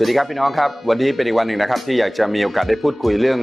สวัสดีครับพี่น้องครับ วันนี้เป็นอีกวันหนึ่งนะครับ ที่อยากจะมีโอกาสได้พูดคุยเรื่อง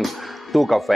ตู้กาแฟ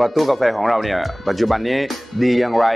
ว่าตู้กาแฟของเราเนี่ยปัจจุบันนี้ดีอย่างไร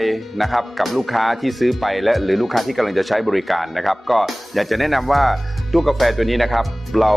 นะครับกับลูกค้าที่ซื้อไปและหรือลูกค้าที่กำลังจะใช้บริการนะครับ ก็อยากจะแนะนำว่าตู้กาแฟตัวนี้นะครับ เรา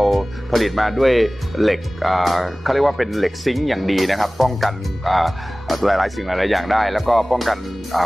ผลิตมาด้วยเหล็กเขาเรียกว่าเป็นเหล็กซิงค์อย่างดีนะครับ ป้องกันหลาย ๆ สิ่งหลาย ๆ อย่างได้ แล้วก็ป้องกัน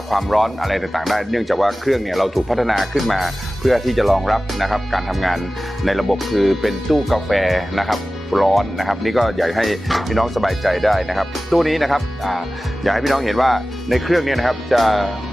ความร้อนอะไรต่าง ๆ ได้ เนื่องจากว่าเครื่องเนี่ยเราถูกพัฒนาขึ้นมา เพื่อที่จะรองรับนะครับการทำงานในระบบคือเป็นตู้กาแฟนะครับ ร้อนนะครับ นี่ก็อยากให้พี่น้องสบายใจได้นะครับ ตู้นี้นะครับอาอยากให้พี่น้องเห็นว่าในเครื่องเนี้นะครับจะ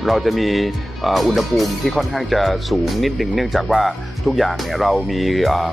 เราจะมีอ่ออุณหภูมิที่ค่อนข้างจะสูงนิดหนึ่งเนื่องจากว่าทุกอย่างเนี่ยเรามีเอ่อ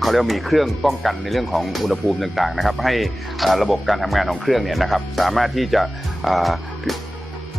เขาเรียกว่ามีเครื่องป้องกันในเรื่องของอุณหภูมิต่างๆนะครับ ให้อ่อระบบการทำงานของเครื่องเนี่ยนะครับ สามารถที่จะอ่า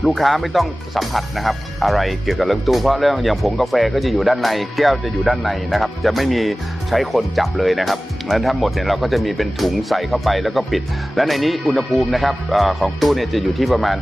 ลูกค้าไม่ต้องสัมผัสนะครับ อะไรเกี่ยวกับเรื่องตู้เพราะเรื่องอย่างผงกาแฟก็จะอยู่ด้านใน แก้วจะอยู่ด้านในนะครับ จะไม่มีใช้คนจับเลยนะครับแล้วทั้งหมดเนี่ยเราก็จะมีเป็นถุงใส่เข้าไปแล้วก็ปิด และในนี้อุณหภูมินะครับอของตู้เนี่ยจะอยู่ที่ประมาณ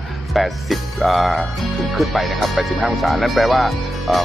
80ถึงขึ้นไปนะครับ 85 องศา นั่นแปลว่า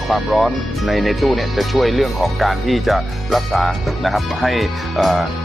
ความร้อนในในตู้เนี่ยจะช่วยเรื่องของการที่จะรักษานะครับให้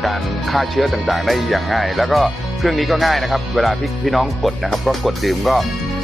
การฆ่าเชื้อต่างๆ ได้อย่างง่าย แล้วก็เครื่องนี้ก็ง่ายนะครับ เวลาพี่พี่น้องกดนะครับ ก็กดดื่มก็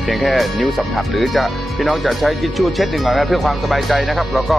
พียงแค่นิ้วสัมผัส หรือจะพี่น้องจะใช้ทิชชู่เช็ดหนึ่งก่อนนะเพื่อความสบายใจนะครับแล้วก็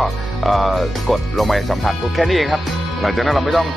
กดลงไปสัมผัสแค่นี้เองครับ หลังจากนั้นเราไม่ต้อง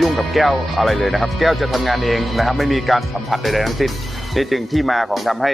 ยุ่งกับแก้วอะไรเลยนะครับ แก้วจะทำงานเองนะครับ ไม่มีการสัมผัสใดๆทั้งสิ้นนี่จึงที่มาของทำให้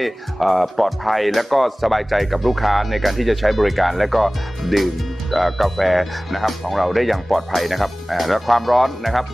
ปลอดภัยและก็สบายใจกับลูกค้าในการที่จะใช้บริการและก็ดื่มกาแฟนะครับของเราได้อย่างปลอดภัยนะครับและความร้อนนะครับ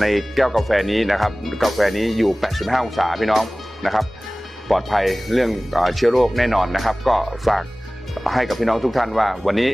ในแก้วกาแฟนี้นะครับกาแฟนี้อยู่ 85 องศาพี่น้องนะครับ ปลอดภัยเรื่องเชื้อโรคแน่นอนนะครับ ก็ฝากให้กับพี่น้องทุกท่านว่า วันนี้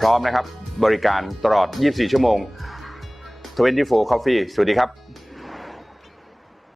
พร้อมนะครับ บริการตลอด 24 ชั่วโมง 24 Coffee สวัสดีครับ